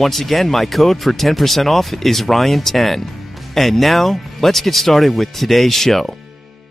Once again, my code for 10% off is Ryan10. And now, let's get started with today's show.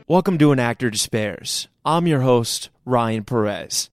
Welcome to An Actor Despairs. I'm your host, Ryan Perez.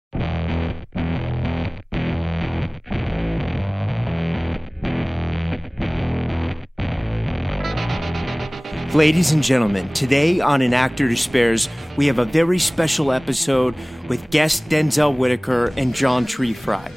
Ladies and gentlemen, today on An Actor Despairs, we have a very special episode with guest Denzel Whitaker and John Treefry.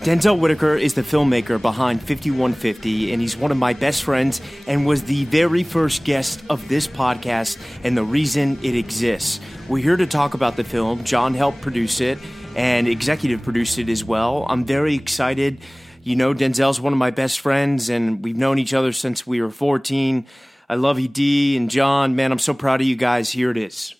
Denzel Whitaker is the filmmaker behind 5150, and he's one of my best friends and was the very first guest of this podcast and the reason it exists. We're here to talk about the film. John helped produce it and executive produced it as well. I'm very excited. You know, Denzel's one of my best friends, and we've known each other since we were 14. I love you, D and John. Man, I'm so proud of you guys. Here it is.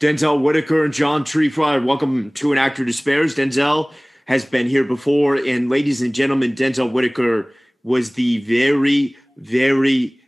Denzel Whitaker and John Treefry, welcome to An Actor Despairs. Denzel has been here before. And ladies and gentlemen, Denzel Whitaker was the very, very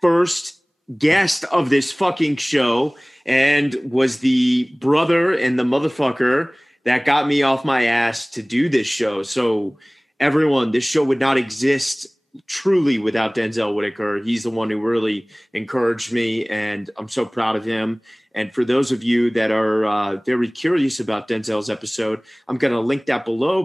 first guest of this fucking show and was the brother and the motherfucker that got me off my ass to do this show. So, everyone, this show would not exist truly without Denzel Whitaker. He's the one who really encouraged me, and I'm so proud of him. And for those of you that are uh, very curious about Denzel's episode, I'm going to link that below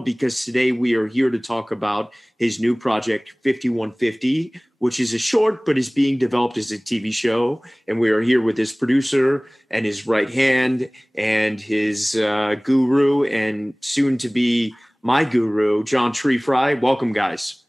because today we are here to talk about his new project, 5150, which is a short but is being developed as a TV show. And we are here with his producer and his right hand and his uh, guru and soon to be my guru, John Tree Fry. Welcome, guys.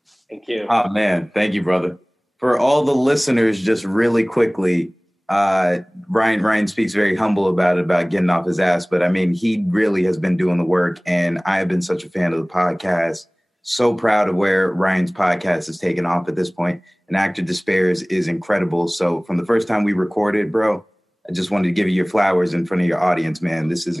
Thank you. Oh man, thank you, brother. For all the listeners, just really quickly, uh, Ryan Ryan speaks very humble about it, about getting off his ass, but I mean, he really has been doing the work, and I have been such a fan of the podcast. So proud of where Ryan's podcast has taken off at this point. An actor despairs is incredible. So from the first time we recorded, bro, I just wanted to give you your flowers in front of your audience, man. This is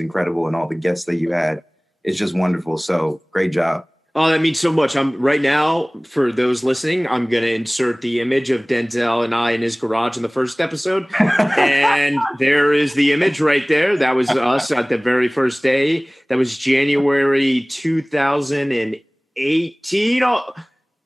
incredible, and all the guests that you had. It's just wonderful. So great job. Oh, that means so much. I'm right now for those listening. I'm going to insert the image of Denzel and I in his garage in the first episode, and there is the image right there. That was us at the very first day. That was January 2018. Oh,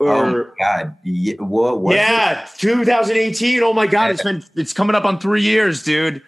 or, oh God, yeah, what? what yeah, 2018. Oh my God, it's been it's coming up on three years, dude.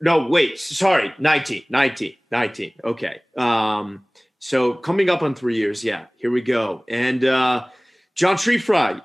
No, wait, sorry, 19, 19, 19. Okay. Um, so coming up on three years, yeah, here we go. And uh, John Treefry,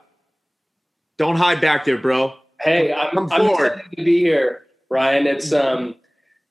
don't hide back there, bro. Hey, I'm, I'm excited to be here, Ryan. It's um,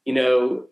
you know,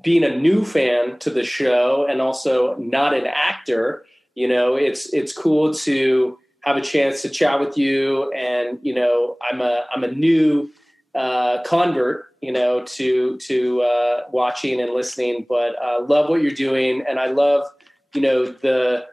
being a new fan to the show and also not an actor. You know, it's it's cool to have a chance to chat with you. And you know, I'm a I'm a new uh, convert, you know, to to uh, watching and listening. But uh, love what you're doing, and I love, you know, the,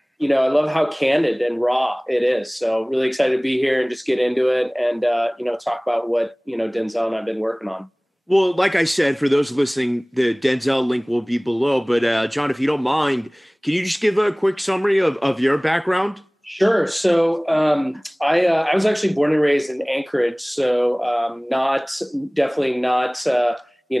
you know, I love how candid and raw it is. So really excited to be here and just get into it, and uh, you know, talk about what you know Denzel and I've been working on. Well, like I said, for those listening, the Denzel link will be below. But uh, John, if you don't mind, can you just give a quick summary of, of your background? Sure. So um, I uh, I was actually born and raised in Anchorage, so um, not definitely not uh, you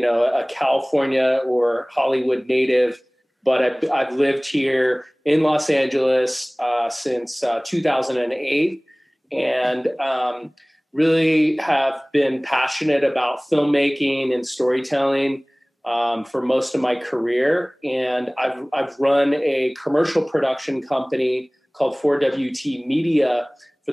know a California or Hollywood native, but I've, I've lived here in Los Angeles uh, since uh, 2008, and um, really have been passionate about filmmaking and storytelling um, for most of my career. And I've, I've run a commercial production company called 4WT Media for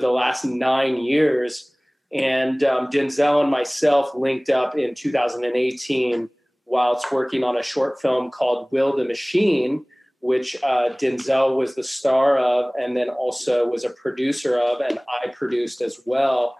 the last nine years. And um, Denzel and myself linked up in 2018 whilst working on a short film called Will the Machine, which uh, Denzel was the star of and then also was a producer of, and I produced as well.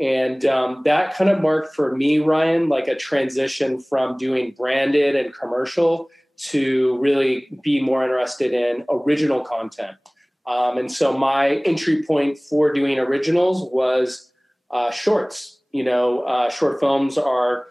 And um, that kind of marked for me, Ryan, like a transition from doing branded and commercial to really be more interested in original content. Um, and so my entry point for doing originals was uh, shorts. You know, uh, short films are,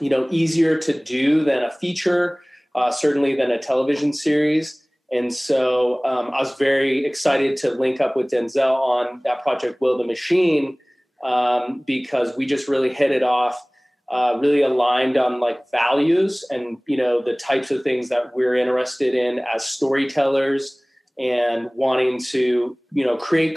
you know, easier to do than a feature, uh, certainly than a television series. And so um, I was very excited to link up with Denzel on that project, Will the Machine, um, because we just really hit it off. Uh, really aligned on like values and you know the types of things that we're interested in as storytellers and wanting to you know create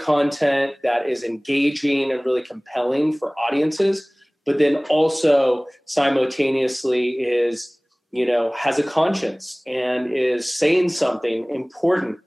content that is engaging and really compelling for audiences but then also simultaneously is you know has a conscience and is saying something important.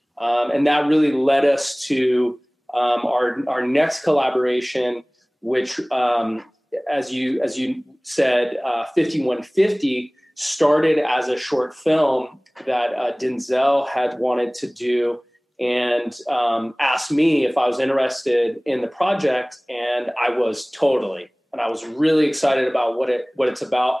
Um, and that really led us to um, our our next collaboration, which um, as you as you said, uh, 5150 started as a short film that uh, Denzel had wanted to do and um, asked me if I was interested in the project, and I was totally. And I was really excited about what it what it's about.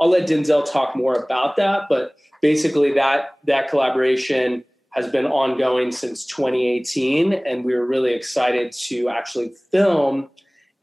I'll let Denzel talk more about that, but basically that that collaboration has been ongoing since 2018, and we were really excited to actually film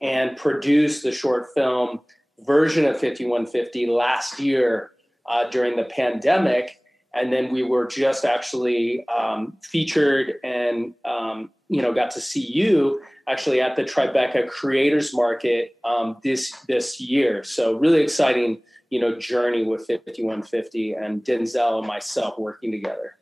and produce the short film version of 5150 last year uh, during the pandemic. And then we were just actually um, featured and um, you know got to see you actually at the Tribeca Creators Market um, this this year. So really exciting you know journey with 5150 and Denzel and myself working together.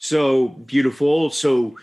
So beautiful. So,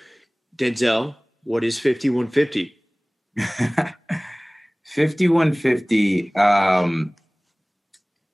Denzel, what is 5150? 5150. Um,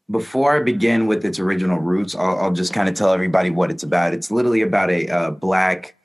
before I begin with its original roots, I'll, I'll just kind of tell everybody what it's about. It's literally about a, a black,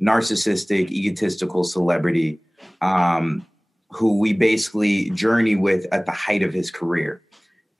narcissistic, egotistical celebrity um, who we basically journey with at the height of his career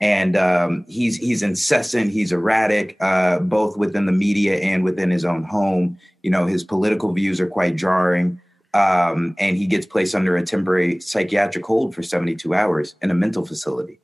and um, he's he's incessant. He's erratic, uh, both within the media and within his own home. You know, his political views are quite jarring, um, and he gets placed under a temporary psychiatric hold for 72 hours in a mental facility.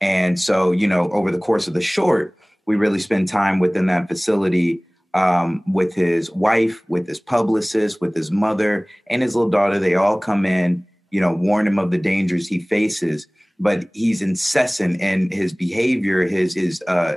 And so, you know, over the course of the short, we really spend time within that facility um, with his wife, with his publicist, with his mother, and his little daughter. They all come in, you know, warn him of the dangers he faces but he's incessant in his behavior. His his uh,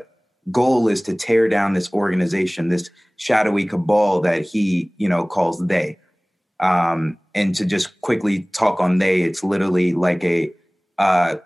goal is to tear down this organization, this shadowy cabal that he you know calls they. Um, and to just quickly talk on they, it's literally like a uh,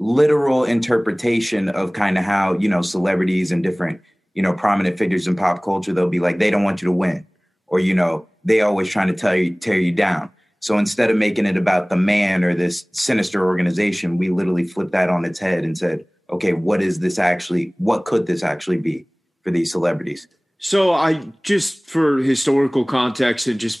literal interpretation of kind of how you know celebrities and different you know prominent figures in pop culture. They'll be like they don't want you to win, or you know they always trying to tell you tear you down. So instead of making it about the man or this sinister organization, we literally flipped that on its head and said, okay, what is this actually? What could this actually be for these celebrities? So I just for historical context and just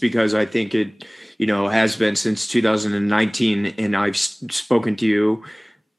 because I think it, you know, has been since 2019 and I've spoken to you,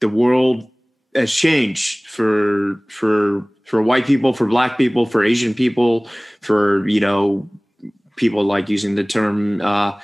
the world has changed for for for white people, for black people, for Asian people, for you know, people like using the term uh,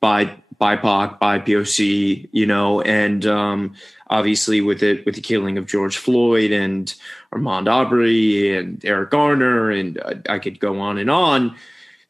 by BIPOC, by POC, you know, and um, obviously with it with the killing of George Floyd and Ahmaud Arbery and Eric Garner, and I, I could go on and on.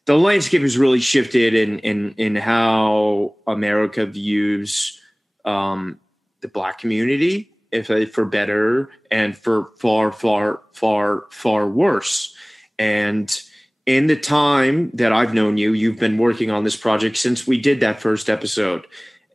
The landscape has really shifted in in in how America views um, the black community, if for better and for far, far, far, far worse. And in the time that I've known you, you've been working on this project since we did that first episode.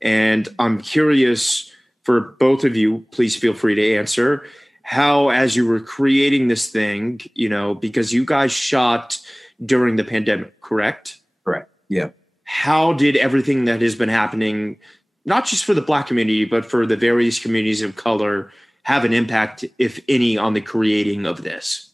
And I'm curious for both of you, please feel free to answer. how, as you were creating this thing, you know, because you guys shot during the pandemic, correct? Correct. Yeah. How did everything that has been happening, not just for the Black community, but for the various communities of color, have an impact, if any, on the creating of this?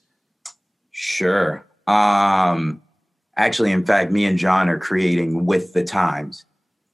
Sure. Um, actually, in fact, me and John are creating with the times.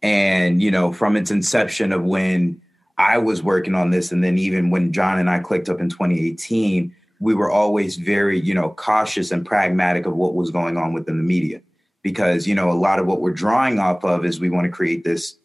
And, you know, from its inception of when I was working on this, and then even when John and I clicked up in 2018, we were always very, you know, cautious and pragmatic of what was going on within the media. Because, you know, a lot of what we're drawing off of is we want to create this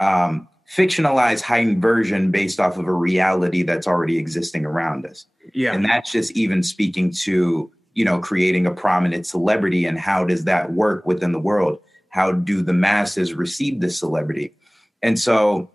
um, fictionalized heightened version based off of a reality that's already existing around us. Yeah. And that's just even speaking to, you know, creating a prominent celebrity and how does that work within the world? How do the masses receive this celebrity? And so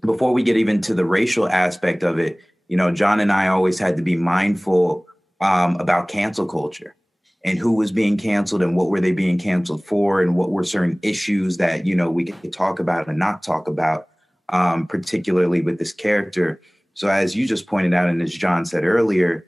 before we get even to the racial aspect of it, you know, John and I always had to be mindful um, about cancel culture and who was being canceled and what were they being canceled for and what were certain issues that, you know, we could talk about and not talk about, um, particularly with this character. So as you just pointed out, and as John said earlier,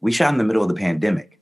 we shot in the middle of the pandemic.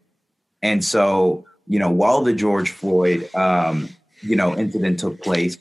And so, you know, while the George Floyd, um, you know, incident took place,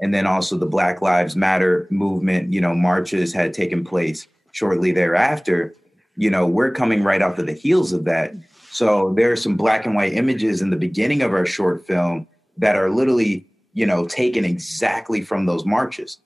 and then also the Black Lives Matter movement, you know, marches had taken place shortly thereafter. You know, we're coming right off of the heels of that. So there are some black and white images in the beginning of our short film that are literally, you know, taken exactly from those marches.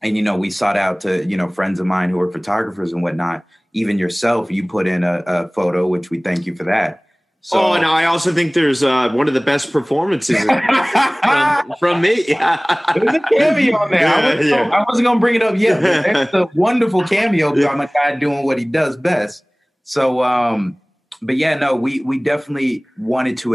And you know, we sought out to, you know, friends of mine who are photographers and whatnot. Even yourself, you put in a, a photo, which we thank you for that so, oh, and I also think there's uh, one of the best performances from, from, me. There's a cameo on there. Yeah, I, wasn't, yeah. I wasn't gonna bring it up yet. It's a wonderful cameo from a guy doing what he does best. So, um, but yeah, no, we we definitely wanted to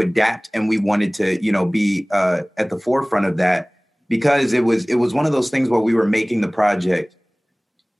adapt, and we wanted to, you know, be uh, at the forefront of that because it was it was one of those things where we were making the project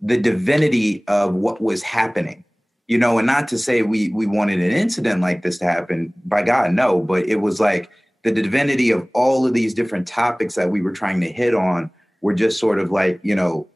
the divinity of what was happening you know, and not to say we we wanted an incident like this to happen, by God, no, but it was like the divinity of all of these different topics that we were trying to hit on were just sort of like, you know,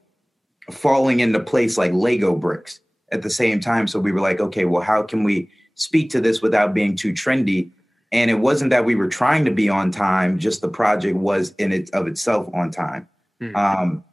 falling into place like Lego bricks at the same time. So we were like, okay, well, how can we speak to this without being too trendy? And it wasn't that we were trying to be on time, just the project was in it of itself on time. Mm-hmm. Um,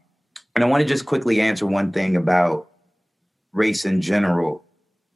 and I want to just quickly answer one thing about race in general.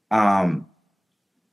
Um,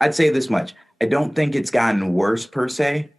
I'd say this much. I don't think it's gotten worse per se.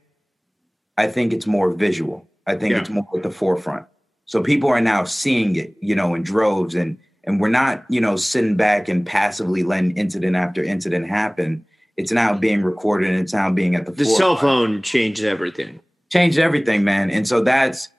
I think it's more visual. I think yeah. it's more at the forefront. So people are now seeing it, you know, in droves and and we're not, you know, sitting back and passively letting incident after incident happen. It's now mm-hmm. being recorded and it's now being at the The cell phone changed everything. Changed everything, man. And so that's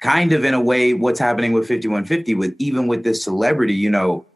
kind of in a way what's happening with 5150 with even with this celebrity, you know,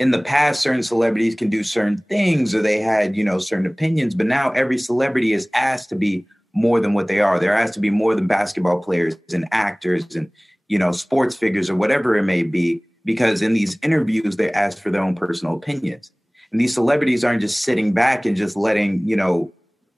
in the past certain celebrities can do certain things or they had you know certain opinions but now every celebrity is asked to be more than what they are they're asked to be more than basketball players and actors and you know sports figures or whatever it may be because in these interviews they ask for their own personal opinions and these celebrities aren't just sitting back and just letting you know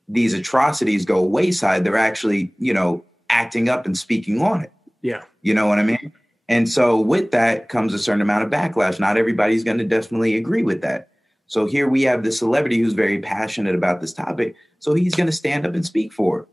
these atrocities go wayside they're actually you know acting up and speaking on it yeah you know what i mean and so with that comes a certain amount of backlash. Not everybody's going to definitely agree with that. So here we have this celebrity who's very passionate about this topic. So he's going to stand up and speak for it.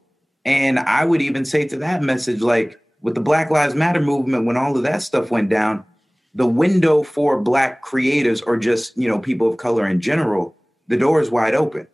And I would even say to that message, like with the Black Lives Matter movement, when all of that stuff went down, the window for black creatives or just, you know, people of color in general, the door is wide open.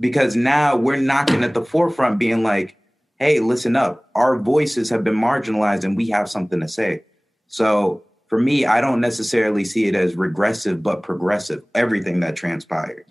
Because now we're knocking at the forefront being like, hey, listen up. Our voices have been marginalized and we have something to say. So for me, I don't necessarily see it as regressive, but progressive, everything that transpired.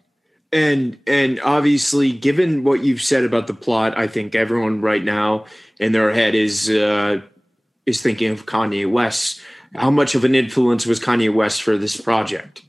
And and obviously, given what you've said about the plot, I think everyone right now in their head is uh, is thinking of Kanye West. How much of an influence was Kanye West for this project?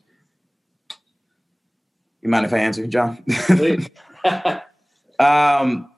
You mind if I answer, John? um,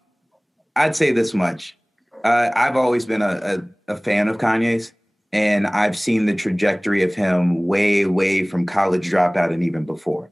I'd say this much. Uh, I've always been a, a, a fan of Kanye's and I've seen the trajectory of him way, way from college dropout and even before.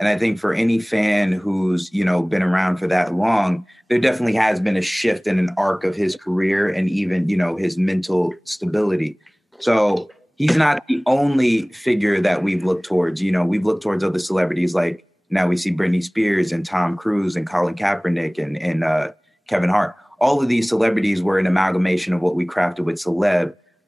And I think for any fan who's, you know, been around for that long, there definitely has been a shift in an arc of his career and even, you know, his mental stability. So he's not the only figure that we've looked towards. You know, we've looked towards other celebrities like now we see Britney Spears and Tom Cruise and Colin Kaepernick and and uh, Kevin Hart. All of these celebrities were an amalgamation of what we crafted with celeb.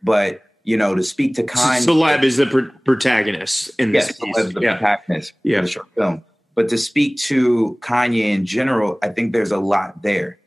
But you know, to speak to Kanye, celeb is the pr- protagonist in yes, this. The yeah. protagonist yeah. the short film. But to speak to Kanye in general, I think there's a lot there.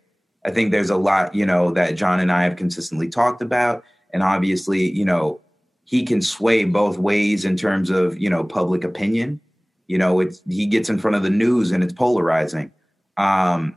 I think there's a lot, you know, that John and I have consistently talked about. And obviously, you know, he can sway both ways in terms of, you know, public opinion. You know, it's he gets in front of the news and it's polarizing. Um,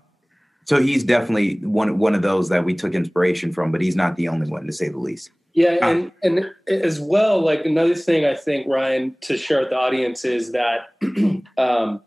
so he's definitely one one of those that we took inspiration from, but he's not the only one to say the least. Yeah, and and as well, like another thing I think Ryan to share with the audience is that, um,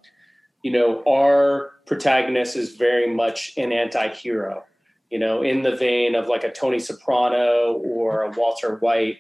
you know, our protagonist is very much an anti-hero you know in the vein of like a tony soprano or a walter white.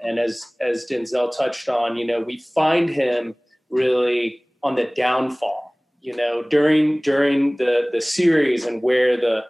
And as as denzel touched on you know we find him really on the downfall you know during during the the series and where the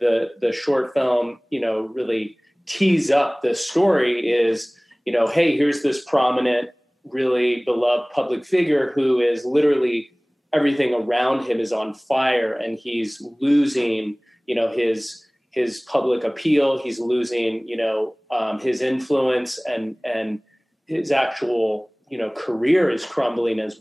the the short film you know really tease up the story is you know hey here's this prominent really beloved public figure who is literally everything around him is on fire and he's losing you know his his public appeal he's losing you know um, his influence and and his actual you know career is crumbling as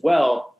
well.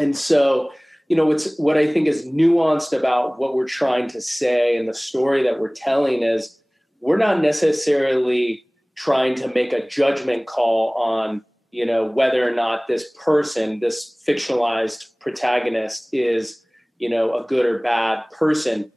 And so you know what's what i think is nuanced about what we're trying to say and the story that we're telling is we're not necessarily trying to make a judgment call on you know whether or not this person this fictionalized protagonist is you know a good or bad person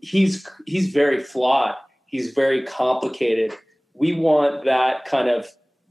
he's he's very flawed. He's very complicated. We want that kind of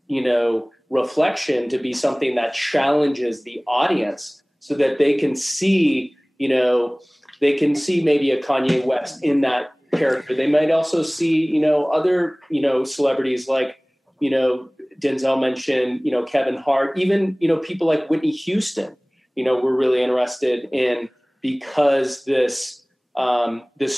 you know reflection to be something that challenges the audience so that they can see you know they can see maybe a Kanye West in that character. They might also see you know other you know celebrities like you know Denzel mentioned, you know, Kevin Hart, even, you know, people like Whitney Houston, you know, we're really interested in because this um, this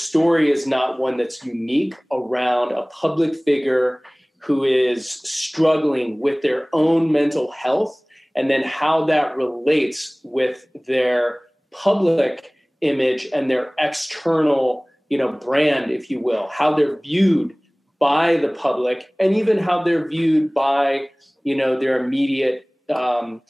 story is not one that's unique around a public figure who is struggling with their own mental health and then how that relates with their public image and their external you know brand if you will how they're viewed by the public and even how they're viewed by you know their immediate um,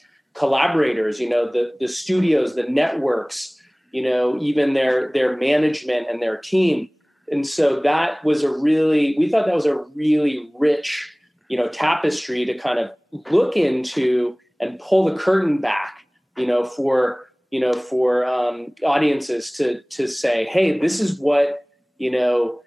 collaborators you know the the studios the networks you know even their their management and their team. And so that was a really we thought that was a really rich you know tapestry to kind of look into and pull the curtain back you know for you know for um, audiences to to say hey this is what you know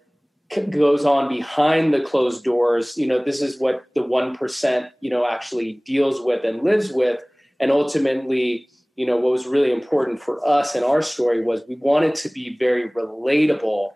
goes on behind the closed doors. You know this is what the 1% you know actually deals with and lives with. And ultimately you know what was really important for us in our story was we wanted to be very relatable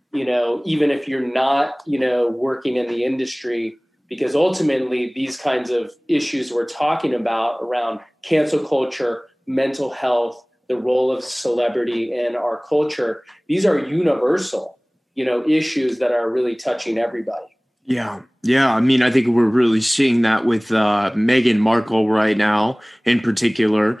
you know even if you're not you know working in the industry because ultimately these kinds of issues we're talking about around cancel culture mental health the role of celebrity in our culture these are universal you know issues that are really touching everybody yeah. Yeah i mean i think we're really seeing that with uh, meghan markle right now in particular.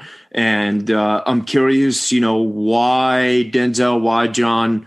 And uh, i'm curious you know why denzel why john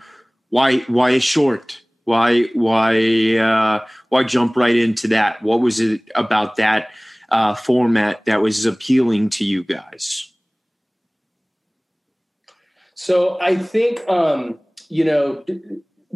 why why short? Why why uh, why jump right into that? What was it about that uh, format that was appealing to you guys? So i think um, you know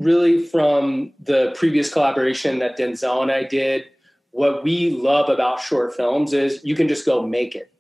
really from the previous collaboration that Denzel and I did, what we love about short films is you can just go make it,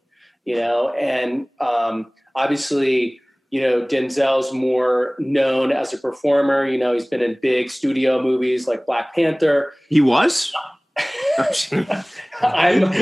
you know, and um, obviously, you know, Denzel's more known as a performer. You know, he's been in big studio movies like Black Panther. He was. I'm, I'm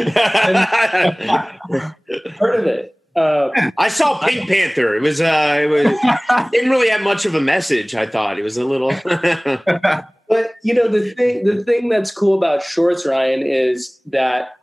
heard of it. Uh, I saw Pink Panther. It was uh, it was didn't really have much of a message. I thought it was a little. but you know the thing the thing that's cool about shorts, Ryan, is that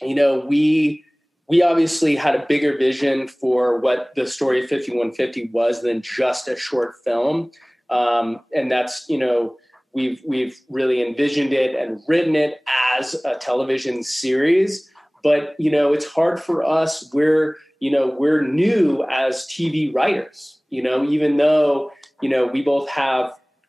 you know we we obviously had a bigger vision for what the story of 5150 was than just a short film, um, and that's you know we've we've really envisioned it and written it as a television series. But you know, it's hard for us. We're you know we're new as TV writers. You know, even though you know we both have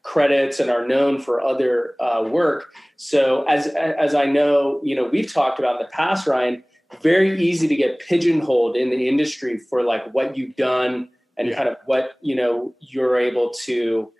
credits and are known for other uh, work. So as as I know, you know, we've talked about in the past, Ryan. Very easy to get pigeonholed in the industry for like what you've done and yeah. kind of what you know you're able to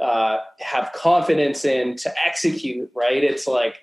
uh, have confidence in to execute. Right? It's like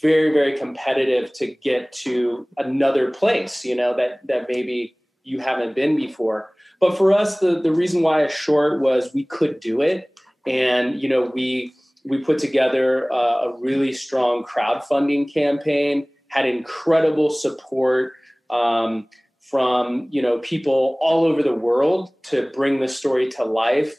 very very competitive to get to another place. You know that that maybe you haven't been before. But for us, the the reason why a short was we could do it and you know we we put together a, a really strong crowdfunding campaign had incredible support um, from you know people all over the world to bring the story to life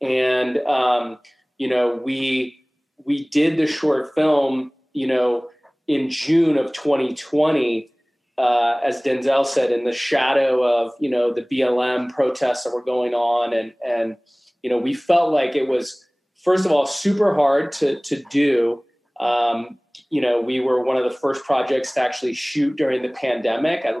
and um, you know we we did the short film you know in june of 2020 uh, as denzel said in the shadow of you know the blm protests that were going on and and you know, we felt like it was first of all super hard to to do. Um, you know, we were one of the first projects to actually shoot during the pandemic, at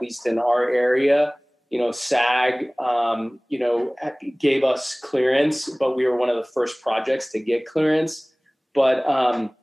least in our area. You know, SAG, um, you know, gave us clearance, but we were one of the first projects to get clearance. But um,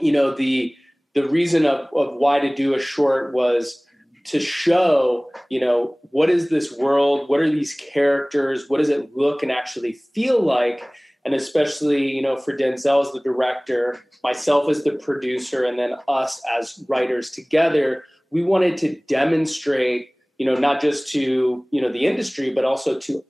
you know, the the reason of, of why to do a short was to show, you know, what is this world? What are these characters? What does it look and actually feel like? And especially, you know, for Denzel as the director, myself as the producer, and then us as writers together, we wanted to demonstrate, you know, not just to, you know, the industry, but also to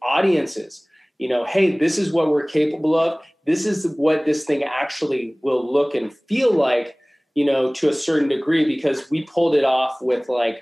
audiences, you know, hey, this is what we're capable of. This is what this thing actually will look and feel like, you know, to a certain degree, because we pulled it off with like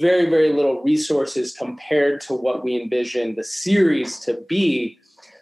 very, very little resources compared to what we envision the series to be.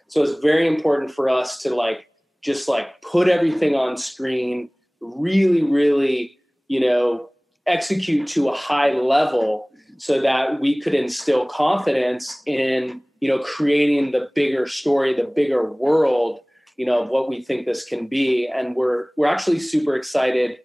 So it's very important for us to like just like put everything on screen, really, really, you know, execute to a high level so that we could instill confidence in, you know, creating the bigger story, the bigger world, you know, of what we think this can be. And we're we're actually super excited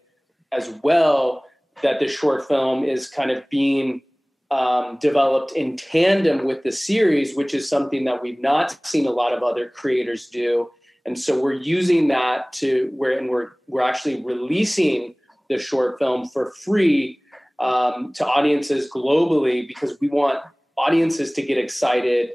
as well that the short film is kind of being um, developed in tandem with the series, which is something that we've not seen a lot of other creators do. And so we're using that to where, and we're we're actually releasing the short film for free um, to audiences globally because we want audiences to get excited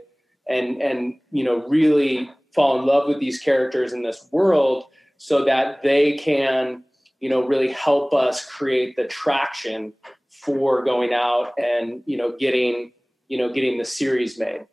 and and you know really fall in love with these characters in this world so that they can you know, really help us create the traction for going out and, you know, getting, you know, getting the series made.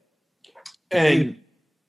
And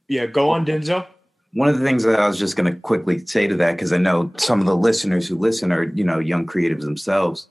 yeah, go on, Denzel. One of the things that I was just going to quickly say to that, because I know some of the listeners who listen are, you know, young creatives themselves,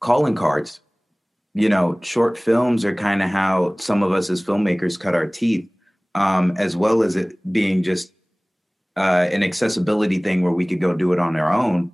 calling cards, you know, short films are kind of how some of us as filmmakers cut our teeth, um, as well as it being just uh, an accessibility thing where we could go do it on our own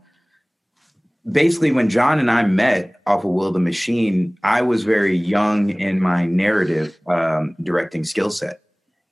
basically when John and I met off of Will the Machine, I was very young in my narrative um, directing skill set.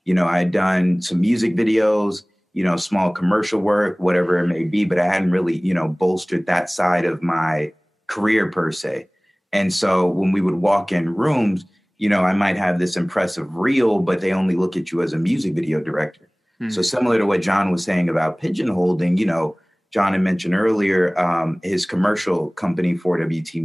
You know, I had done some music videos, you know, small commercial work, whatever it may be, but I hadn't really, you know, bolstered that side of my career per se. And so when we would walk in rooms, you know, I might have this impressive reel, but they only look at you as a music video director. Mm-hmm. So similar to what John was saying about pigeonholing, you know, John had mentioned earlier um, his commercial company 4WT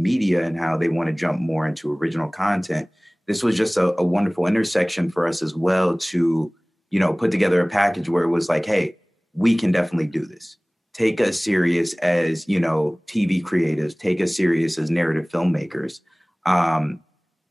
Media and how they want to jump more into original content. This was just a, a wonderful intersection for us as well to, you know, put together a package where it was like, hey, we can definitely do this. Take us serious as, you know, TV creatives, take us serious as narrative filmmakers. Um,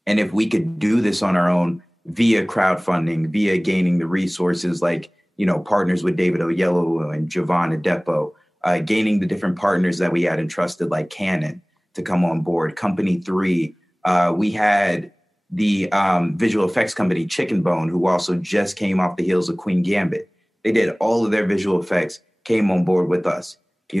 and if we could do this on our own via crowdfunding, via gaining the resources like, you know, partners with David Oyelowo and Jovan Adepo, uh, gaining the different partners that we had entrusted, like Canon, to come on board. Company three, uh, we had the um, visual effects company Chicken Bone, who also just came off the heels of Queen Gambit. They did all of their visual effects, came on board with us. You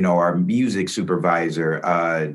know, our music supervisor, uh,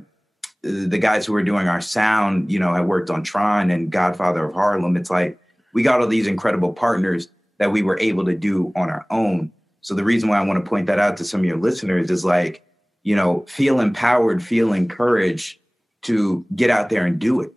the guys who were doing our sound, you know, had worked on Tron and Godfather of Harlem. It's like we got all these incredible partners that we were able to do on our own So the reason why I want to point that out to some of your listeners is like, you know, feel empowered, feel encouraged to get out there and do it.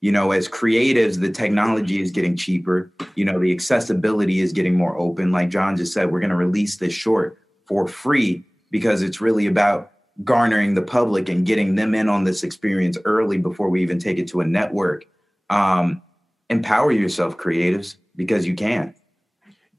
You know, as creatives, the technology is getting cheaper. You know, the accessibility is getting more open. Like John just said, we're going to release this short for free because it's really about garnering the public and getting them in on this experience early before we even take it to a network. Um, empower yourself, creatives, because you can.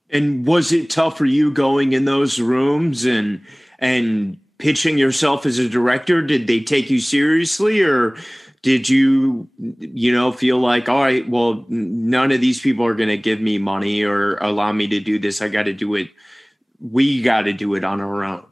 And was it tough for you going in those rooms and and pitching yourself as a director? Did they take you seriously or did you you know feel like all right well none of these people are going to give me money or allow me to do this. I got to do it. We got to do it on our own.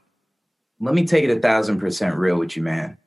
Let me take it a thousand percent real with you man.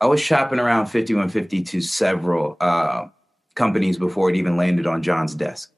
I was shopping around 5150 to several uh, companies before it even landed on john's desk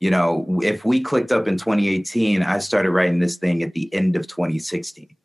you know, if we clicked up in 2018, I started writing this thing at the end of 2016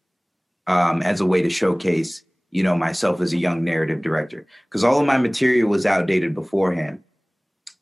um, as a way to showcase, you know, myself as a young narrative director because all of my material was outdated beforehand.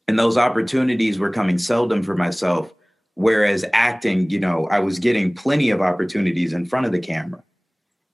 And those opportunities were coming seldom for myself. Whereas acting, you know, I was getting plenty of opportunities in front of the camera.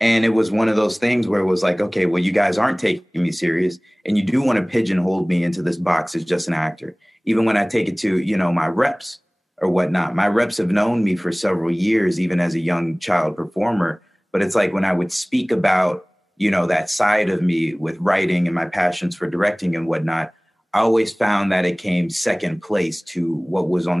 And it was one of those things where it was like, okay, well, you guys aren't taking me serious. And you do want to pigeonhole me into this box as just an actor even when I take it to, you know, my reps or whatnot. My reps have known me for several years, even as a young child performer. But it's like when I would speak about, you know, that side of me with writing and my passions for directing and whatnot, I always found that it came second place to what was on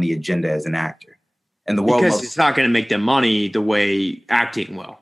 the agenda as an actor. And the world because it's not going to make them money the way acting will.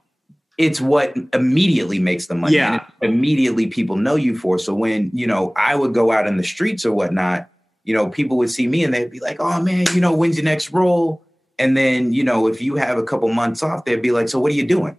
It's what immediately makes the money. Yeah. immediately people know you for. So when, you know, I would go out in the streets or whatnot, you know, people would see me and they'd be like, oh man, you know, when's your next role? And then, you know, if you have a couple months off, they'd be like, so what are you doing?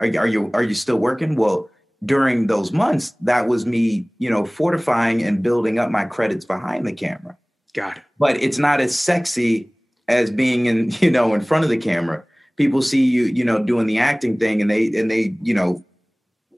Are you, are you, are you still working? Well, during those months, that was me, you know, fortifying and building up my credits behind the camera. Got it. But it's not as sexy as being in, you know, in front of the camera. People see you, you know, doing the acting thing and they, and they, you know,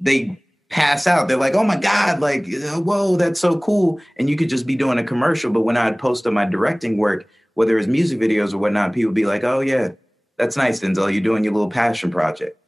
they pass out. They're like, oh my God, like, whoa, that's so cool. And you could just be doing a commercial. But when I'd post on my directing work, whether it's music videos or whatnot, people be like, oh yeah, that's nice, Denzel. You're doing your little passion project.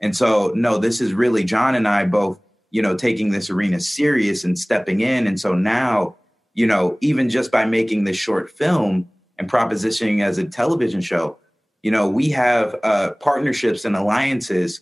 And so, no, this is really John and I both, you know, taking this arena serious and stepping in. And so now, you know, even just by making this short film and propositioning as a television show, you know, we have uh, partnerships and alliances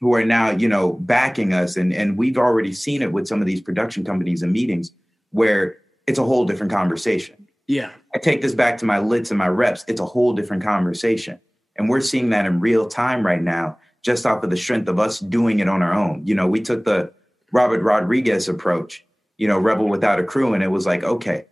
who are now you know backing us. And and we've already seen it with some of these production companies and meetings where it's a whole different conversation. Yeah. I take this back to my lits and my reps. It's a whole different conversation. And we're seeing that in real time right now just off of the strength of us doing it on our own. You know we took the robert rodriguez approach you know rebel without a crew and it was like okay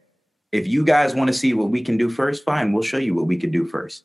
if you guys want to see what we can do first fine we'll show you what we can do first.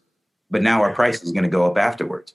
But now our price is going to go up afterwards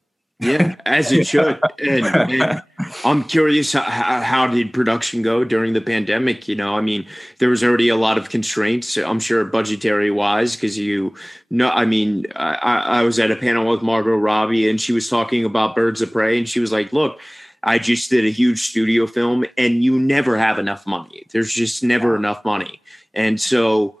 yeah, as it should. And, and I'm curious how, how, did production go during the pandemic? You know, I mean, there was already a lot of constraints. I'm sure budgetary wise, because you know, I mean, I, I was at a panel with Margot Robbie, and she was talking about Birds of Prey, and she was like, "Look." I just did a huge studio film, and you never have enough money. There's just never enough money. And so,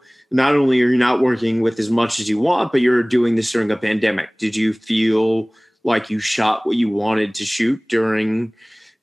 not only are you not working with as much as you want, but you're doing this during a pandemic. Did you feel like you shot what you wanted to shoot during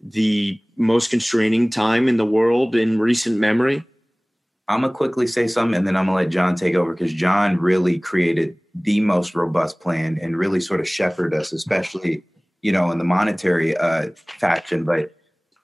the most constraining time in the world in recent memory? I'm gonna quickly say something and then I'm gonna let John take over because John really created the most robust plan and really sort of shepherded us, especially you know in the monetary uh, faction. But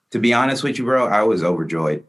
to be honest with you, bro, I was overjoyed.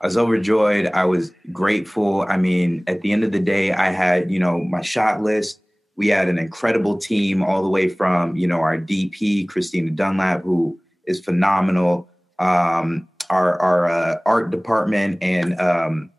I was overjoyed. I was grateful. I mean, at the end of the day, I had you know my shot list. We had an incredible team all the way from, you know, our DP, Christina Dunlap, who is phenomenal, um, our, our uh, art department and um,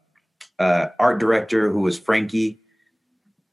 uh, art director, who was Frankie,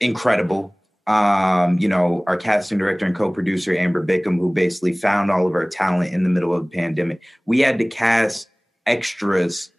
incredible. Um, you know, our casting director and co-producer, Amber Bickham, who basically found all of our talent in the middle of the pandemic. We had to cast extras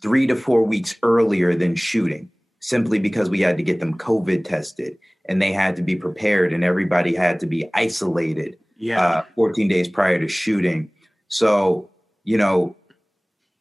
three to four weeks earlier than shooting simply because we had to get them COVID tested and they had to be prepared and everybody had to be isolated yeah. Uh, 14 days prior to shooting. So, you know,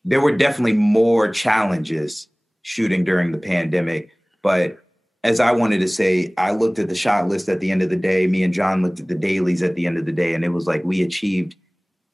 there were definitely more challenges shooting during the pandemic, but as I wanted to say, I looked at the shot list at the end of the day. Me and John looked at the dailies at the end of the day, and it was like we achieved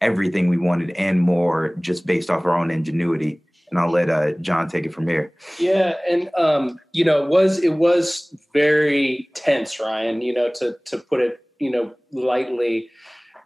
everything we wanted and more just based off our own ingenuity. And I'll let uh, John take it from here. Yeah, and um, you know, it was it was very tense, Ryan. You know, to to put it you know lightly,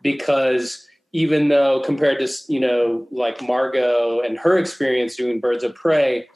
because even though compared to you know like Margot and her experience doing Birds of Prey,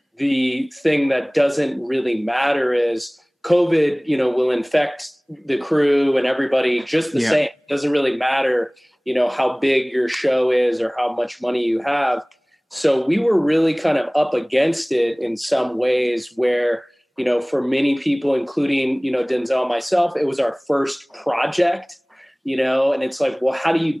the thing that doesn't really matter is COVID, you know, will infect the crew and everybody just the yeah. same. It doesn't really matter, you know, how big your show is or how much money you have. So we were really kind of up against it in some ways where, you know, for many people, including, you know, Denzel and myself, it was our first project, you know, and it's like, well, how do you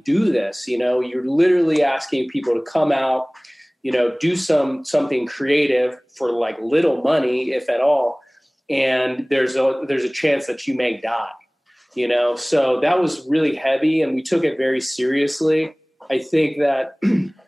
do this? You know, you're literally asking people to come out, you know do some something creative for like little money if at all and there's a there's a chance that you may die you know so that was really heavy and we took it very seriously i think that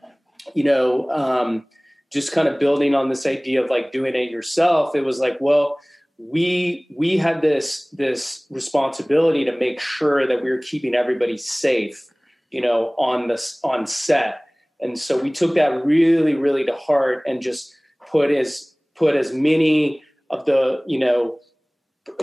you know um, just kind of building on this idea of like doing it yourself it was like well we we had this this responsibility to make sure that we were keeping everybody safe you know on this on set. And so we took that really, really to heart and just put as put as many of the you know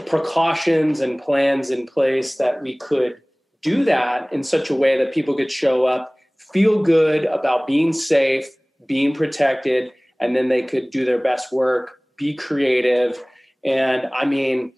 precautions and plans in place that we could do that in such a way that people could show up, feel good about being safe, being protected, and then they could do their best work, be creative. And I mean,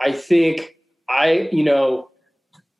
I think I, you know,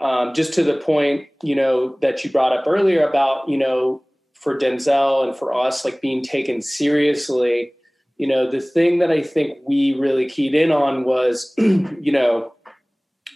um, just to the point, you know, that you brought up earlier about, you know, for Denzel and for us, like being taken seriously, you know, the thing that I think we really keyed in on was, you know,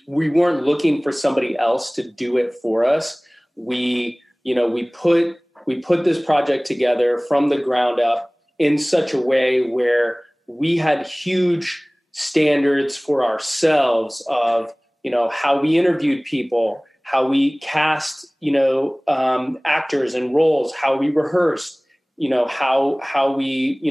we weren't looking for somebody else to do it for us. We, you know, we put we put this project together from the ground up in such a way where we had huge standards for ourselves of, you know, how we interviewed people, how we cast, you know, um, actors and roles, how we rehearsed, you know, how how we, you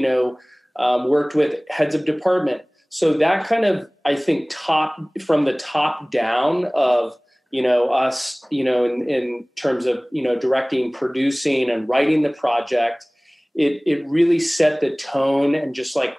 know, um, worked with heads of department. So that kind of, I think, top from the top down of you know us, you know, in, in terms of you know directing, producing, and writing the project. It, it really set the tone and just like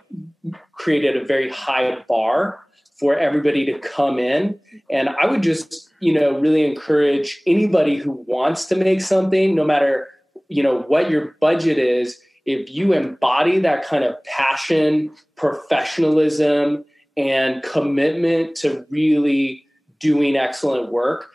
created a very high bar for everybody to come in. And I would just, you know, really encourage anybody who wants to make something, no matter, you know, what your budget is, if you embody that kind of passion, professionalism, and commitment to really doing excellent work,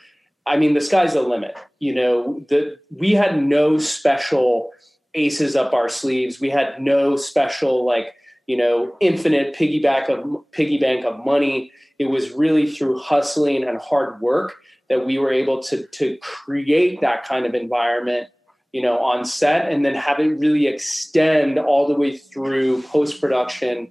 I mean, the sky's the limit. You know, the we had no special aces up our sleeves. We had no special like you know, infinite piggyback of piggy bank of money. It was really through hustling and hard work that we were able to to create that kind of environment, you know, on set and then have it really extend all the way through post production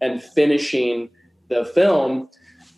and finishing the film.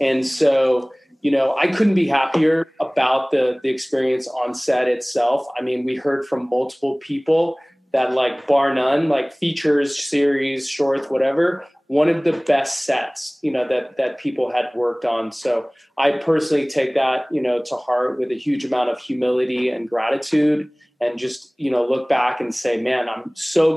And so, you know, I couldn't be happier about the the experience on set itself. I mean, we heard from multiple people that like bar none, like features, series, shorts, whatever, one of the best sets, you know, that that people had worked on. So I personally take that, you know, to heart with a huge amount of humility and gratitude and just, you know, look back and say, man, I'm so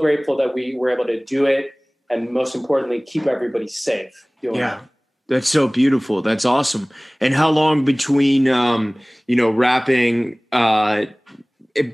grateful that we were able to do it and most importantly, keep everybody safe. Yeah. That's so beautiful. That's awesome. And how long between um, you know, wrapping uh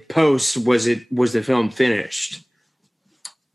post was it was the film finished?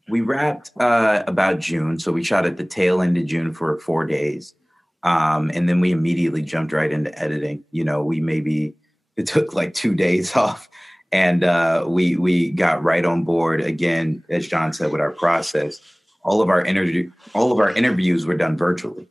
We wrapped uh, about June, so we shot at the tail end of June for four days, um, and then we immediately jumped right into editing. You know, we maybe it took like two days off, and uh, we we got right on board again, as John said, with our process. All of our interview all of our interviews were done virtually.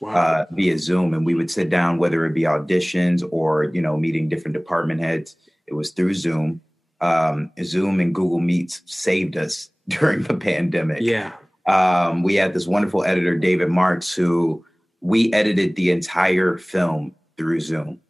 Wow. Uh, via Zoom, and we would sit down, whether it be auditions or you know meeting different department heads, it was through Zoom. Um, Zoom and Google Meets saved us during the pandemic. Yeah. Um, we had this wonderful editor, David Marks, who we edited the entire film through Zoom.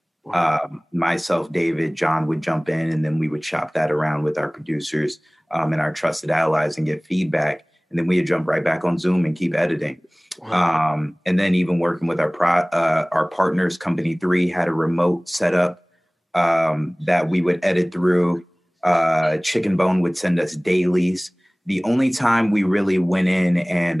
Wow. Um, myself, David, John would jump in, and then we would chop that around with our producers um, and our trusted allies and get feedback. And then we had jump right back on Zoom and keep editing. Wow. Um, and then even working with our pro, uh, our partners, Company Three had a remote setup um, that we would edit through. Uh, Chicken Bone would send us dailies. The only time we really went in and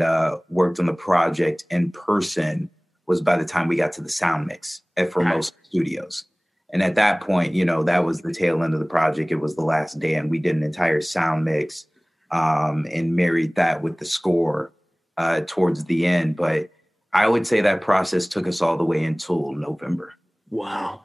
uh, worked on the project in person was by the time we got to the sound mix at Formosa right. Studios. And at that point, you know, that was the tail end of the project. It was the last day, and we did an entire sound mix um, and married that with the score uh, towards the end. But I would say that process took us all the way until November. Wow.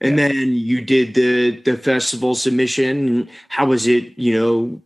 And yeah. then you did the the festival submission. How was it, you know,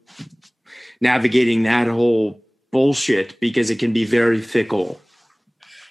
navigating that whole bullshit because it can be very fickle?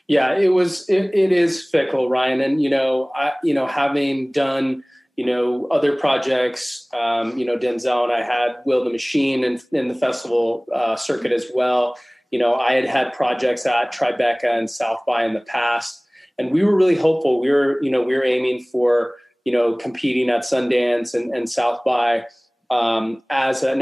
Yeah, it was. It, it is fickle, Ryan, and you know, I, you know, having done you know other projects, um, you know, Denzel and I had Will the Machine in, in the festival uh, circuit as well. You know, I had had projects at Tribeca and South by in the past, and we were really hopeful. We were, you know, we were aiming for you know competing at Sundance and, and South by um, as an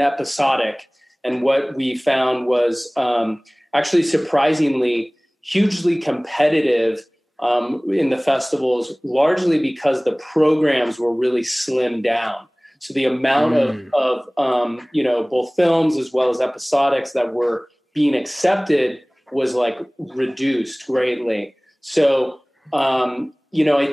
episodic. And what we found was um, actually surprisingly hugely competitive um, in the festivals, largely because the programs were really slimmed down. So the amount mm. of, of um, you know both films as well as episodics that were being accepted was like reduced greatly. So um, you know, I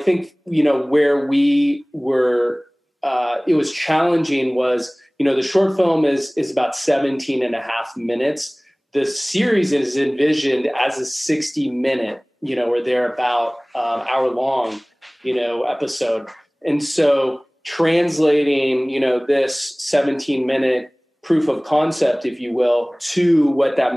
think you know where we were. Uh, it was challenging was you know the short film is is about 17 and a half minutes the series is envisioned as a 60 minute, you know, or thereabout um, hour long, you know, episode. And so translating, you know, this 17 minute proof of concept, if you will, to what that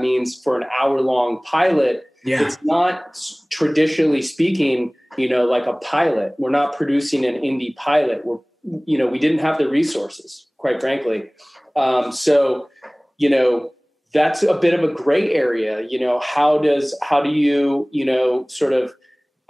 means for an hour long pilot, yeah. it's not traditionally speaking, you know, like a pilot. We're not producing an indie pilot. We're, you know, we didn't have the resources, quite frankly. Um, so, you know, that's a bit of a gray area you know how does how do you you know sort of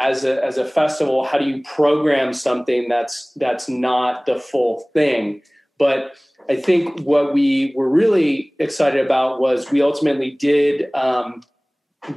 as a as a festival how do you program something that's that's not the full thing? But i think what we were really excited about was we ultimately did um,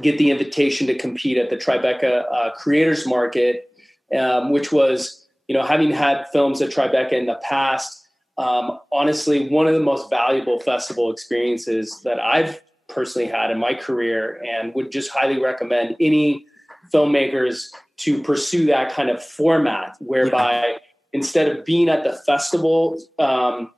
get the invitation to compete at the tribeca uh, creators market um, which was you know having had films at tribeca in the past um, honestly one of the most valuable festival experiences that I've personally had in my career and would just highly recommend any filmmakers to pursue that kind of format whereby yeah. instead of being at the festival um,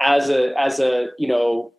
as a as a you know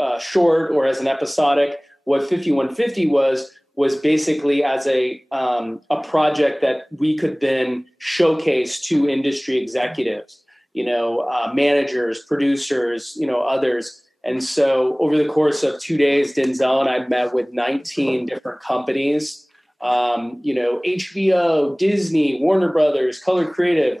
short or as an episodic what 5150 was was basically as a um, a project that we could then showcase to industry executives you know, uh, managers, producers, you know, others. And so over the course of two days, Denzel and I met with 19 different companies, um, you know, HBO, Disney, Warner Brothers, Color Creative,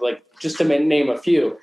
like just to name a few.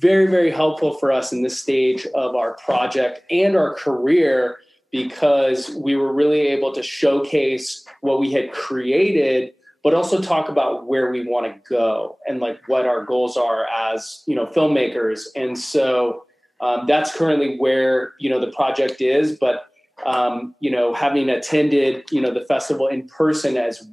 Very, very helpful for us in this stage of our project and our career because we were really able to showcase what we had created but also talk about where we want to go and like what our goals are as you know filmmakers. And so um, that's currently where you know the project is but um, you know having attended you know the festival in person as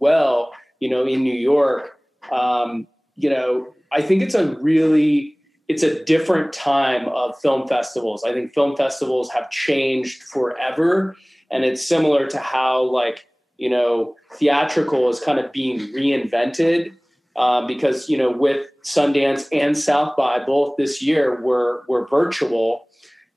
well you know in new york um, you know i think it's a really it's a different time of film festivals. I think film festivals have changed forever and it's similar to how like you know, theatrical is kind of being reinvented um, because you know with Sundance and South by both this year were were virtual.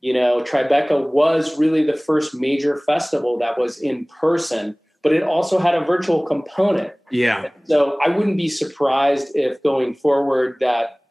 You know, Tribeca was really the first major festival that was in person, but it also had a virtual component. Yeah. So I wouldn't be surprised if going forward that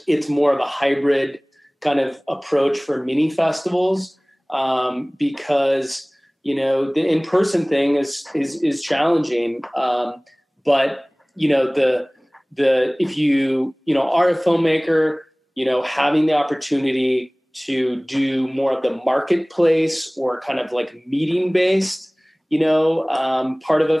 it's more of a hybrid kind of approach for mini festivals um, because you know the in-person thing is is is challenging um, but you know the the if you you know are a filmmaker you know having the opportunity to do more of the marketplace or kind of like meeting based you know um, part of a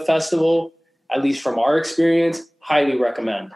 festival at least from our experience highly recommend.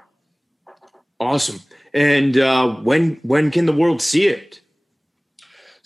Awesome. And uh, when when can the world see it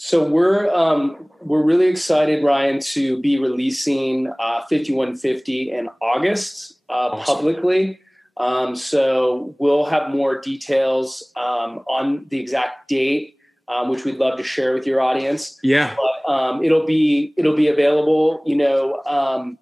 So we're um, we're really excited, Ryan, to be releasing uh, 5150 in August uh, awesome. publicly. Um, so we'll have more details um, on the exact date, um, which we'd love to share with your audience. Yeah, but, um, it'll be it'll be available, you know, um,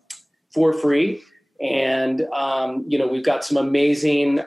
for free, and um, you know we've got some amazing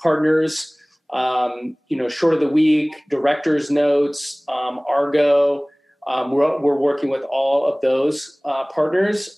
partners. Um, you know, short of the week, director's notes, um, Argo. Um, we're, we're working with all of those uh, partners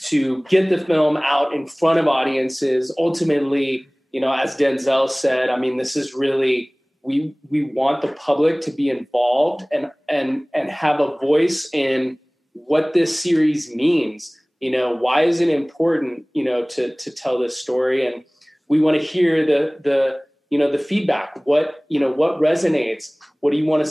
to get the film out in front of audiences. Ultimately, you know, as Denzel said, I mean, this is really we we want the public to be involved and and and have a voice in what this series means. You know, why is it important? You know, to to tell this story, and we want to hear the the you know the feedback. What you know, what resonates? What do you want to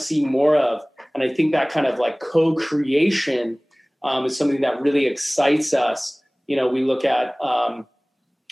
see more of? And I think that kind of like co-creation um, is something that really excites us. You know, we look at um,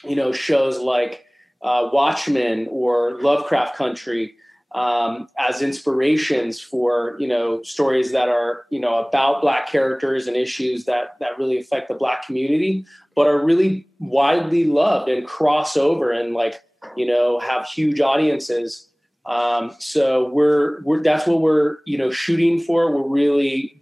you know shows like uh, Watchmen or Lovecraft Country um, as inspirations for you know stories that are you know about Black characters and issues that that really affect the Black community, but are really widely loved and cross over and like you know have huge audiences. Um, so we're we're that's what we're you know shooting for. We're really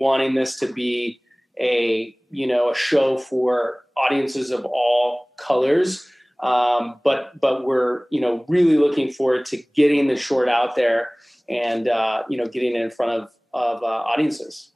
wanting this to be a you know a show for audiences of all colors. Um, but but we're you know really looking forward to getting the short out there and uh, you know getting it in front of of uh, audiences.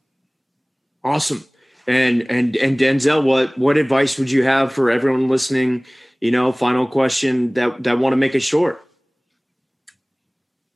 Awesome. And and and Denzel, what what advice would you have for everyone listening? You know, final question that that want to make it short.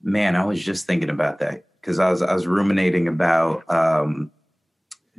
Man, I was just thinking about that because I was I was ruminating about um,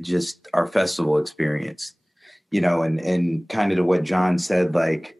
just our festival experience, you know, and and kind of to what John said, like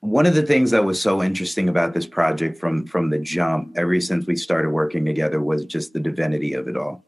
one of the things that was so interesting about this project from from the jump, ever since we started working together, was just the divinity of it all.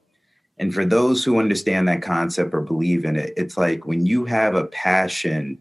And for those who understand that concept or believe in it, it's like when you have a passion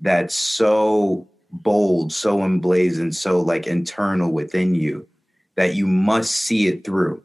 that's so bold, so emblazoned, so like internal within you that you must see it through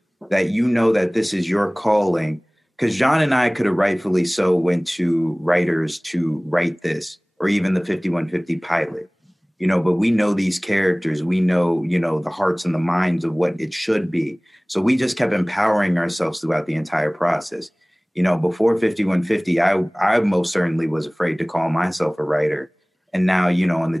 that you know that this is your calling. Because john and i could have rightfully so went to writers to write this or even the 5150 pilot. You know but we know these characters. We know you know the hearts and the minds of what it should be. So we just kept empowering ourselves throughout the entire process you know before 5150 i i most certainly was afraid to call myself a writer and now you know on the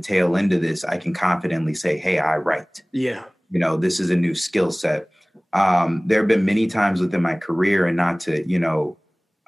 tail end of this i can confidently say hey i write yeah you know this is a new skill set um, there have been many times within my career, and not to you know,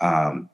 um,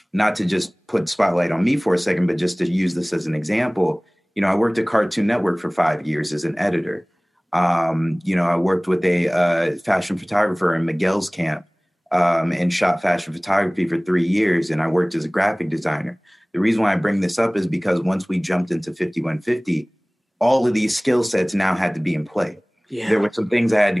not to just put spotlight on me for a second, but just to use this as an example. You know, I worked at Cartoon Network for five years as an editor. Um, you know, I worked with a uh, fashion photographer in Miguel's camp um, and shot fashion photography for three years, and I worked as a graphic designer. The reason why I bring this up is because once we jumped into 5150, all of these skill sets now had to be in play. Yeah. There were some things I had to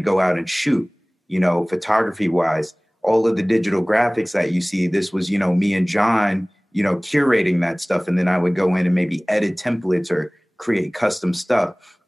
go out and shoot, you know, photography wise. All of the digital graphics that you see, this was, you know, me and John, you know, curating that stuff. And then I would go in and maybe edit templates or create custom stuff.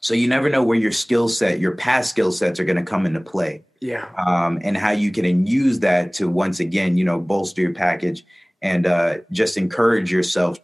So you never know where your skill set, your past skill sets are going to come into play. Yeah. Um, and how you can use that to once again, you know, bolster your package and uh, just encourage yourself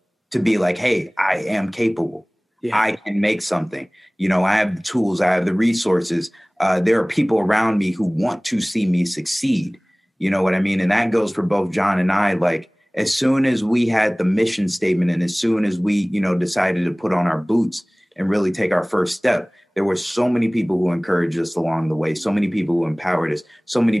to be like, hey, I am capable. Yeah. I can make something. You know, I have the tools, I have the resources. Uh, there are people around me who want to see me succeed. You know what I mean? And that goes for both John and I. Like, as soon as we had the mission statement and as soon as we, you know, decided to put on our boots and really take our first step, there were so many people who encouraged us along the way, so many people who empowered us, so many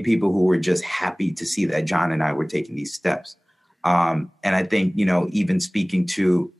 people who were just happy to see that John and I were taking these steps. Um, and I think, you know, even speaking to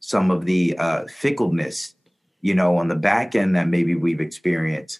some of the uh, fickleness, you know, on the back end that maybe we've experienced.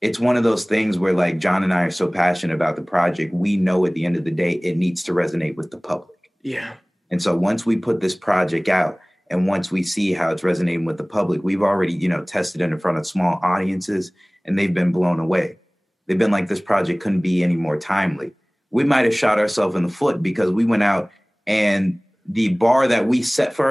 It's one of those things where, like, John and I are so passionate about the project, we know at the end of the day it needs to resonate with the public. Yeah. And so once we put this project out and once we see how it's resonating with the public, we've already, you know, tested it in front of small audiences and they've been blown away. They've been like, this project couldn't be any more timely. We might have shot ourselves in the foot because we went out and the bar that we set for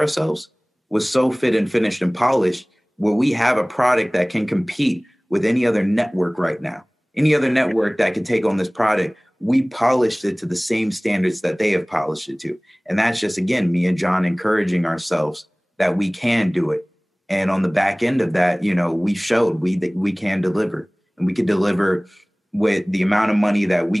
ourselves was so fit and finished and polished where we have a product that can compete with any other network right now. any other network that can take on this product, we polished it to the same standards that they have polished it to. And that's just, again, me and John encouraging ourselves that we can do it. And on the back end of that, you know, we showed we that we can deliver and we could deliver with the amount of money that we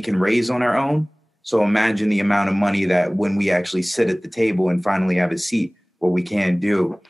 can raise on our own. So imagine the amount of money that when we actually sit at the table and finally have a seat, what we can do.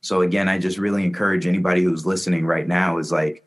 So again, I just really encourage anybody who's listening right now is like,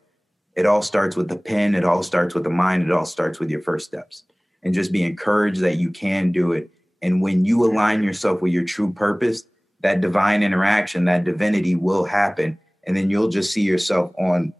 it all starts with the pen, it all starts with the mind, it all starts with your first steps. And just be encouraged that you can do it. And when you align yourself with your true purpose, that divine interaction, that divinity will happen. And then you'll just see yourself on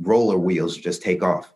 roller wheels just take off.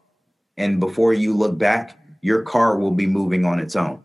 And before you look back, your car will be moving on its own.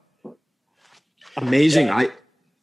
Amazing. Yeah.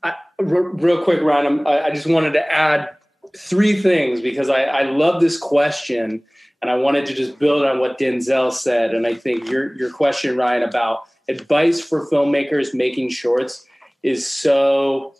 I, I, real quick, Ryan, I, I just wanted to add three things because I, I love this question and I wanted to just build on what Denzel said. And I think your your question, Ryan, about advice for filmmakers making shorts is so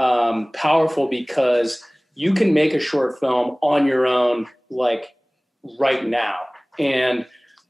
um, powerful because you can make a short film on your own, like right now. And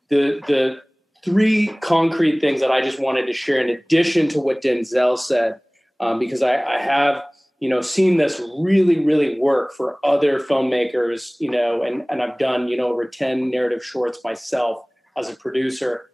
the the three concrete things that I just wanted to share, in addition to what Denzel said, um, because I, I have you know seen this really really work for other filmmakers you know and and i've done you know over 10 narrative shorts myself as a producer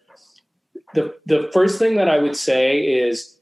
the the first thing that i would say is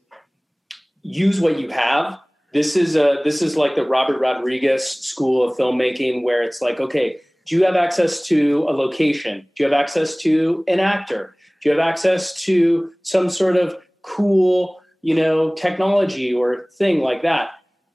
use what you have this is a this is like the robert rodriguez school of filmmaking where it's like okay do you have access to a location? Do you have access to an actor? Do you have access to some sort of cool you know technology or thing like that?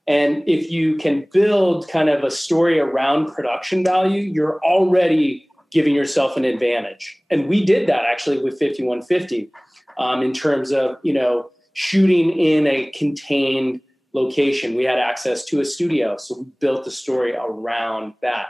And if you can build kind of a story around production value, you're already giving yourself an advantage. And we did that actually with 5150 um, in terms of, you know, shooting in a contained location. We had access to a studio, so we built the story around that.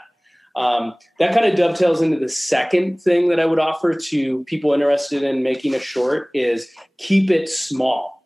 Um, that kind of dovetails into the second thing that I would offer to people interested in making a short is keep it small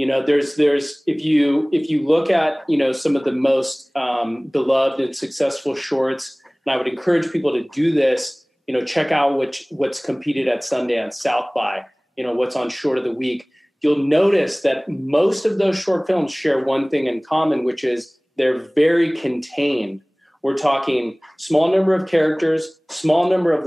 you know there's there's if you if you look at you know some of the most um, beloved and successful shorts and i would encourage people to do this you know check out which what's competed at sundance south by you know what's on short of the week you'll notice that most of those short films share one thing in common which is they're very contained. We're talking small number of characters small number of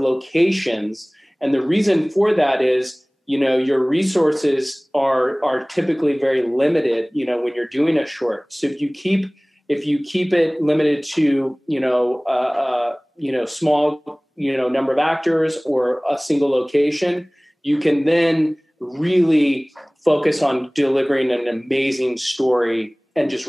locations and the reason for that is you know your resources are are typically very limited you know when you're doing a short. So if you keep if you keep it limited to you know uh, uh, you know small you know number of actors or a single location you can then really focus on delivering an amazing story and just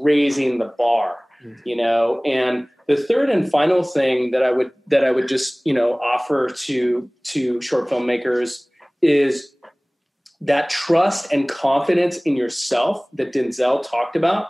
raising the bar mm-hmm. you know and the third and final thing that i would that i would just you know offer to to short filmmakers is that trust and confidence in yourself that Denzel talked about,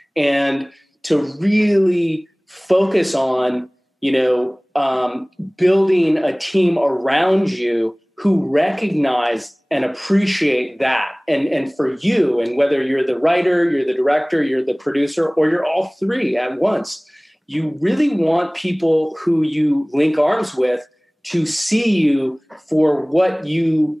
and to really focus on, you know, um, building a team around you who recognize and appreciate that. And, and for you, and whether you're the writer, you're the director, you're the producer, or you're all three at once, you really want people who you link arms with to see you for what you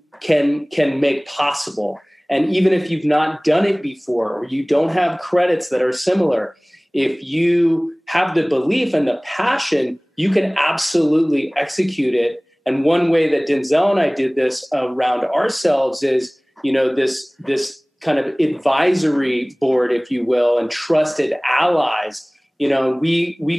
can can make possible and even if you've not done it before or you don't have credits that are similar if you have the belief and the passion you can absolutely execute it and one way that denzel and i did this around ourselves is you know this this kind of advisory board if you will and trusted allies you know we we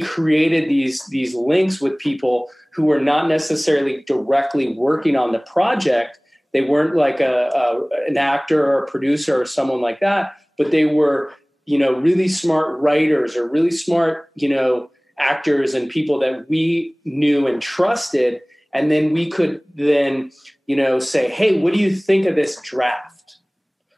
created these these links with people who were not necessarily directly working on the project they weren't like a, a, an actor or a producer or someone like that, but they were, you know, really smart writers or really smart, you know, actors and people that we knew and trusted. And then we could then, you know, say, hey, what do you think of this draft?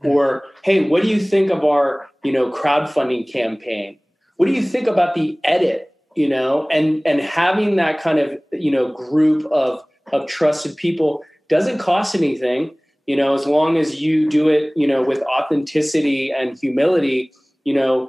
Hmm. Or, hey, what do you think of our, you know, crowdfunding campaign? What do you think about the edit? You know, and and having that kind of, you know, group of of trusted people doesn't cost anything you know as long as you do it you know with authenticity and humility you know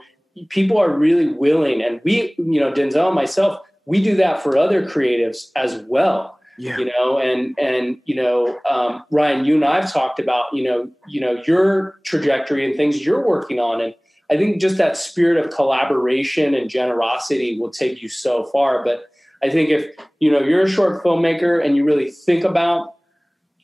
people are really willing and we you know denzel and myself we do that for other creatives as well Yeah. You know, and and you know, um, Ryan, you and I've talked about you know you know your trajectory and things you're working on, and I think just that spirit of collaboration and generosity will take you so far. But I think if you know you're a short filmmaker and you really think about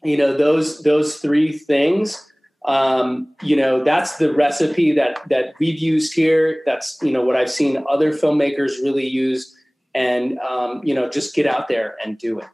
you know those those three things um, you know that's the recipe that that we've used here that's you know what i've seen other filmmakers really use and um, you know just get out there and do it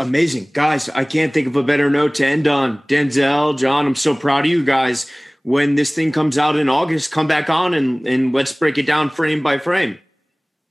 amazing. Guys i can't think of a better note to end on. Denzel john i'm so proud of you guys. When this thing comes out in august come back on and and let's break it down frame by frame.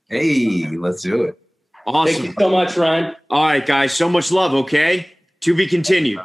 Hey let's do it. Awesome. Thank you so much ryan. All right guys so much love okay? To be continued.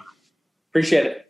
Appreciate it